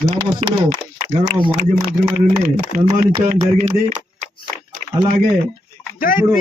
గ్రామస్తులు గౌరవ మాజీ మంత్రి వారిని సన్మానించడం జరిగింది. అలాగే ఇప్పుడు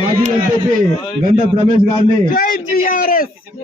మాజీ ఎంపీ గంధ రమేష్ గారిని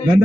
గంధ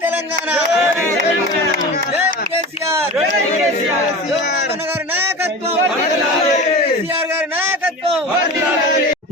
తెలంగాణ!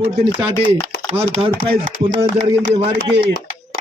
పూర్తిని చాటి వారు థర్డ్ ప్రైజ్ పొందడం జరిగింది వారికి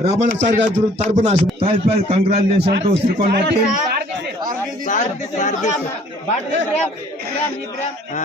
రమణ సార్ గారి తరఫున third prize congratulation to Srikonda team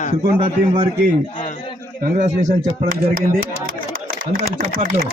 Srikonda team వారికి కంగ్రాచులేషన్ చెప్పడం జరిగింది అందరు చెప్పట్లు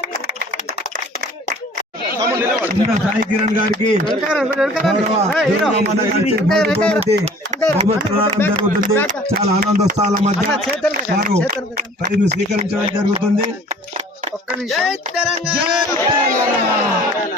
సాయి కిరణ్ గారికి జరుగుతుంది. చాలా ఆనందోత్సాహాల మధ్య వారు ఖరీదు స్వీకరించడం జరుగుతుంది. జై తెలంగాణ.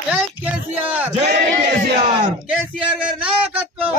జై కేసీఆర్. జై కేసీఆర్. కేసీఆర్ గారి నాయకత్వం.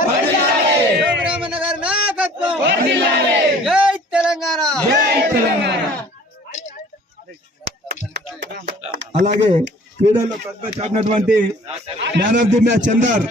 జోగురామన్న గారి నాయకత్వం. జై తెలంగాణ. జై తెలంగాణ. అలాగే క్రీడల్లో ప్రతిభ చాటినటువంటి man of the match Chandar.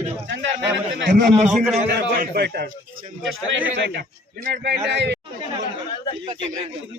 Narasimharao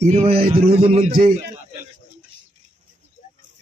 ఇరవై ఐదు రోజుల నుంచి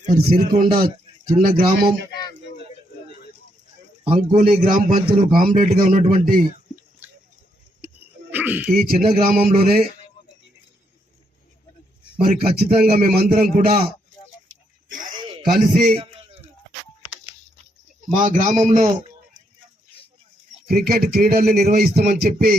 మరి సిరికొండ చిన్న గ్రామం అంకోలి గ్రామ పంచాయతీలో కామ్రేడ్గా ఉన్నటువంటి ఈ చిన్న గ్రామంలోనే మరి ఖచ్చితంగా మేమందరం కూడా కలిసి మా గ్రామంలో క్రికెట్ క్రీడల్ని నిర్వహిస్తామని చెప్పి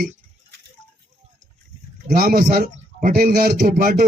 గ్రామ సర్ పటేల్ గారితో పాటు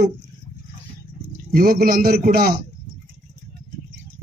యువకులందరూ కూడా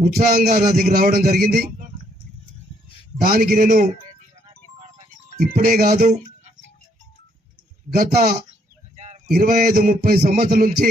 ఉత్సాహంగా నా దగ్గర రావడం జరిగింది. దానికి నేను ఇప్పుడే కాదు గత ఇరవై ఐదు ముప్పై సంవత్సరాల నుంచి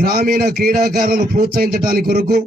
గ్రామీణ క్రీడాకారులను ప్రోత్సహించడానికి కొరకు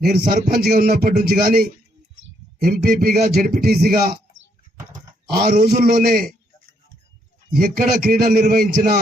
నేను సర్పంచ్గా ఉన్నప్పటి నుంచి కానీ ఎంపీపీగా జడ్పీటీసీగా ఆ రోజుల్లోనే ఎక్కడ క్రీడలు నిర్వహించినా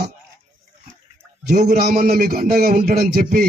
జోగు రామన్న మీకు అండగా ఉంటాడని చెప్పి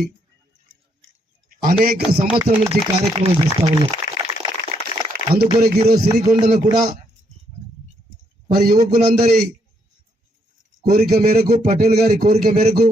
అనేక సంవత్సరాల నుంచి కార్యక్రమం చేస్తూ ఉన్నాం. అందుకొరకు ఈరోజు సిరికొండలో కూడా మరి యువకులందరి కోరిక మేరకు పటేల్ గారి కోరిక మేరకు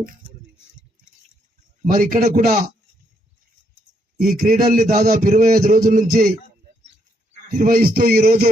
మరి ఇక్కడ కూడా ఈ క్రీడల్ని దాదాపు ఇరవై ఐదు రోజుల నుంచి నిర్వహిస్తూ ఈరోజు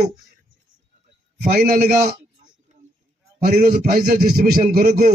ఫైనల్గా మరి ఈరోజు ప్రైజెస్ డిస్ట్రిబ్యూషన్ కొరకు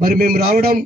మరి మేము రావడం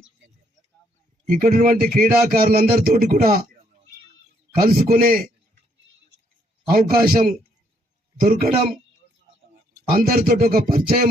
ఇక్కడ క్రీడాకారులందరితో క్రీడాకారులందరితోటి కూడా కలుసుకునే అవకాశం దొరకడం అందరితో ఒక పరిచయం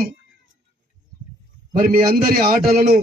మరి మీ అందరి ఆటలను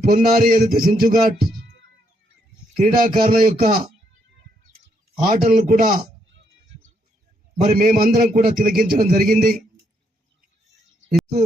పొన్నారి ఏదైతే సించుఘాట్ క్రీడాకారుల యొక్క ఆటలను కూడా మరి మేమందరం కూడా తిలకించడం జరిగింది. ఇస్తూ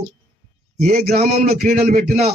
ఏ గ్రామంలో క్రీడలు పెట్టినా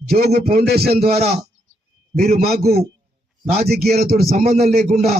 జోగు ఫౌండేషన్ ద్వారా మీరు మాకు రాజకీయాలతో సంబంధం లేకుండా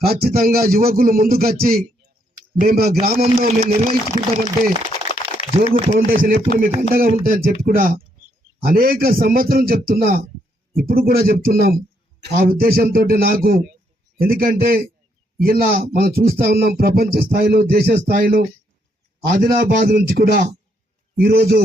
ఖచ్చితంగా యువకులు ముందుకొచ్చి మేము ఆ గ్రామంలో మేము నిర్వహించుకుంటామంటే జోగు ఫౌండేషన్ ఎప్పుడు మీకు అండగా ఉంటాయని చెప్పి కూడా అనేక సంవత్సరం చెప్తున్నా ఇప్పుడు కూడా చెప్తున్నాం. ఆ ఉద్దేశంతో నాకు ఎందుకంటే ఇలా మనం చూస్తూ ఉన్నాం ప్రపంచ స్థాయిలో దేశ స్థాయిలో ఆదిలాబాద్ నుంచి కూడా ఈరోజు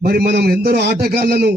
మరి మనం ఎందరో ఆటగాళ్ళను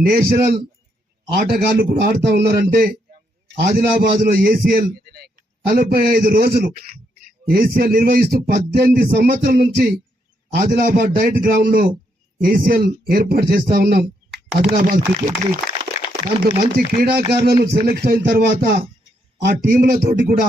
నేషనల్ ఆటగాళ్ళు కూడా ఆడుతూ ఉన్నారంటే ఆదిలాబాద్లో ఏసీఎల్ నలభై ఐదు రోజులు ఏసీఎల్ నిర్వహిస్తూ పద్దెనిమిది సంవత్సరాల నుంచి ఆదిలాబాద్ డైట్ గ్రౌండ్లో ఏసీఎల్ ఏర్పాటు చేస్తూ ఉన్నాం. Adilabad cricket league. దాంట్లో మంచి క్రీడాకారులను సెలెక్ట్ అయిన తర్వాత ఆ టీములతోటి కూడా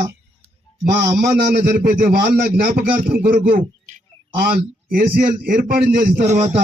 మా అమ్మ నాన్న చనిపోతే వాళ్ళ జ్ఞాపకార్థం కొరకు ఆ ఏసీఎల్ ఏర్పాటు చేసిన తర్వాత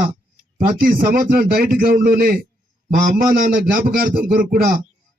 ప్రతి సంవత్సరం డైట్ గ్రౌండ్లోనే మా అమ్మ నాన్న జ్ఞాపకార్థం కొరకు కూడా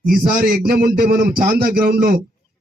ఈసారి యజ్ఞం ఉంటే మనం చాందా గ్రౌండ్లో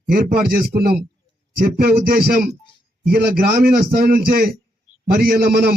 ఏర్పాటు చేసుకున్నాం. చెప్పే ఉద్దేశం ఇలా గ్రామీణ స్థాయి నుంచే మరి ఇలా మనం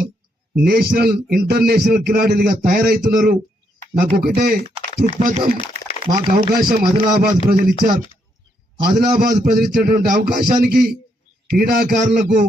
నేషనల్ ఇంటర్నేషనల్ కిలాడీలుగా తయారవుతున్నారు నాకు ఒకటే దృక్పథం మాకు అవకాశం ఆదిలాబాద్ ప్రజలు ఇచ్చారు. ఆదిలాబాద్ ప్రజలు ఇచ్చినటువంటి అవకాశానికి క్రీడాకారులకు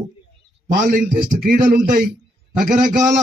వాళ్ళ ఇంట్రెస్ట్ క్రీడలు ఉంటాయి రకరకాల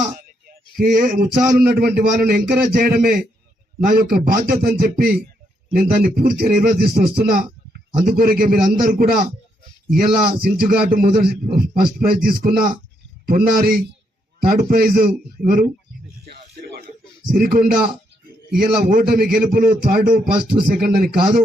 ఉత్సాహాలు ఉన్నటువంటి వాళ్ళని ఎంకరేజ్ చేయడమే నా యొక్క బాధ్యత అని చెప్పి నేను దాన్ని పూర్తిగా నిర్వర్తిస్తూ వస్తున్నా. అందుకొరకే మీరు అందరూ కూడా ఇలా సించుఘాటు మొదటి ఫస్ట్ ప్రైజ్ తీసుకున్న. పొన్నారి థర్డ్ ప్రైజ్ ఎవరు? సిరికొండ. ఇలా ఓటమి గెలుపులు థర్డ్ ఫస్ట్ సెకండ్ అని కాదు.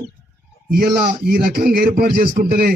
ఇలా ఈ రకంగా ఏర్పాటు చేసుకుంటేనే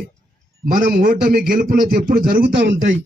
మనం ఓటమి గెలుపులు ఎప్పుడు జరుగుతూ ఉంటాయి.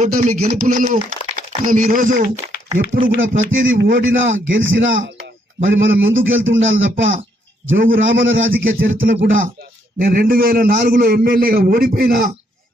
ఓటమి గెలుపులను మనం ఈరోజు ఎప్పుడు కూడా ప్రతిదీ ఓడినా గెలిచినా మరి మనం ముందుకు వెళ్తుండాలి తప్ప జోగు రామన్న రాజకీయ చరిత్రలో కూడా నేను రెండు వేల నాలుగులో ఎమ్మెల్యేగా ఓడిపోయినా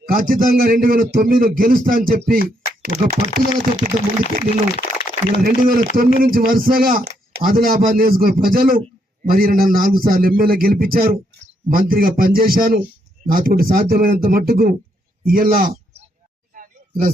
ఖచ్చితంగా రెండు వేల తొమ్మిదిలో గెలుస్తా అని చెప్పి ఒక పట్టుదల చెట్టుతో ముందుకెళ్ళిను ఇలా రెండు వేల తొమ్మిది నుంచి వరుసగా ఆదిలాబాద్ నియోజకవర్గ ప్రజలు మరి నన్ను నాలుగు సార్లు ఎమ్మెల్యే గెలిపించారు మంత్రిగా పనిచేశాను. నాతోటి సాధ్యమైనంత మట్టుకు ఇలా ఇలా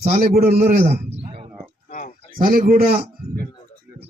సాలెగూడ ఉన్నారు కదా? సాలెగూడ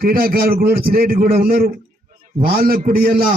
క్రీడాకారుడు కూడా చిరేటి కూడా ఉన్నారు. వాళ్ళకు కూడా ఇలా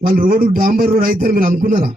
వాళ్ళు రోడ్డు డాంబర్ రోడ్ అయితే మీరు అనుకున్నారా?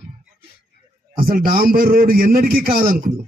అసలు డాంబర్ రోడ్ ఎన్నటికీ కాదనుకున్నాం.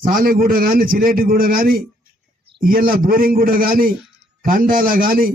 సాలెగూడ కానీ చిరేటిగూడ కానీ ఇలా బోరింగూడ కానీ కండాల కానీ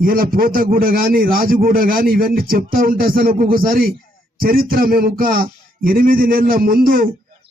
ఇలా పోతగూడ కానీ రాజుగూడ కానీ ఇవన్నీ చెప్తా ఉంటే అసలు ఒక్కొక్కసారి చరిత్ర మేము ఒక ఎనిమిది నెలల ముందు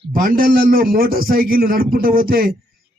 బండలలో మోటార్ సైకిల్ నడుపుకుంటూ పోతే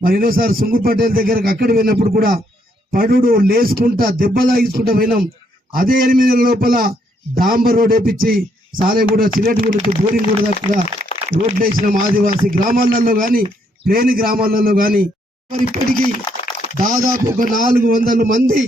మరి ఎన్నోసారి సుంగు పటేల్ దగ్గరకు అక్కడ పోయినప్పుడు కూడా పడుడు లేసుకుంటా దెబ్బ తాగించుకుంటా పోయినాం. అదే ఎనిమిది నెలల లోపల డాంబర్ రోడ్ వేపించి సాలెగూడ చిన్నటిగూడ బోరింగూడ దాకా రోడ్లు వేసినాం ఆదివాసీ గ్రామాలలో కానీ ప్లేని గ్రామాలలో కానీ. ఇప్పటికీ దాదాపు ఒక నాలుగు వందల మంది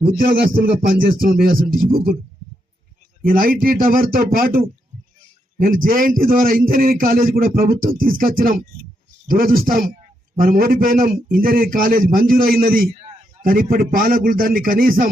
ఉద్యోగస్తులుగా పనిచేస్తున్నాం మీ అసలు యువకులు ఈ ఐటీ టవర్తో పాటు నేను జేఎన్టీ ద్వారా ఇంజనీరింగ్ కాలేజ్ కూడా ప్రభుత్వం తీసుకొచ్చినాం. దురదృష్టం మనం ఓడిపోయినాం ఇంజనీరింగ్ కాలేజ్ మంజూరు కానీ ఇప్పటి పాలకులు దాన్ని కనీసం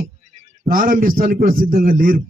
ప్రారంభిస్తానికి కూడా సిద్ధంగా లేరు.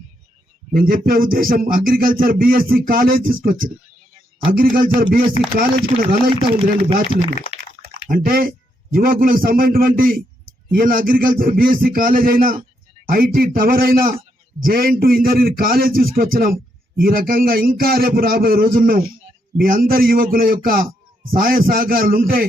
నేను చెప్పే ఉద్దేశం అగ్రికల్చర్ బీఎస్సీ కాలేజ్ తీసుకొచ్చింది. అగ్రికల్చర్ బీఎస్సీ కాలేజ్ కూడా రన్ అవుతా ఉంది రెండు బ్యాచ్లు అంటే యువకులకు సంబంధించినటువంటి ఇలా అగ్రికల్చర్ బీఎస్సీ కాలేజ్ అయినా ఐటీ టవర్ అయినా జేఎన్ టూ ఇంజనీరింగ్ కాలేజ్ తీసుకొచ్చినాం. ఈ రకంగా ఇంకా రేపు రాబోయే రోజుల్లో మీ అందరి యువకుల యొక్క సహాయ సహకారాలు ఉంటే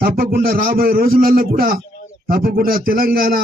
తప్పకుండా రాబోయే రోజులలో కూడా తప్పకుండా తెలంగాణ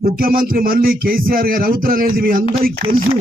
ముఖ్యమంత్రి మళ్ళీ కేసీఆర్ గారు అవుతారు అనేది మీ అందరికీ తెలుసు.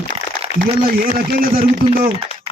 ఇవాళ ఏ రకంగా జరుగుతుందో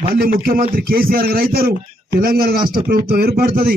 మళ్ళీ ముఖ్యమంత్రి కేసీఆర్ గారు అవుతారు. తెలంగాణ రాష్ట్ర ప్రభుత్వం ఏర్పడుతుంది.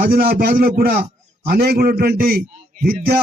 ఆదిలాబాద్లో కూడా అనేకమైనటువంటి విద్యా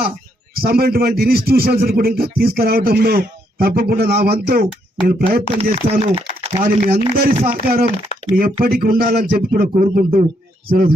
సంబంధించినటువంటి ఇన్స్టిట్యూషన్స్ కూడా ఇంకా తీసుకురావడంలో తప్పకుండా నా వంతు నేను ప్రయత్నం చేస్తాను. కానీ మీ అందరి సహకారం మీ ఎప్పటికీ ఉండాలని చెప్పి కూడా కోరుకుంటూ సెలవు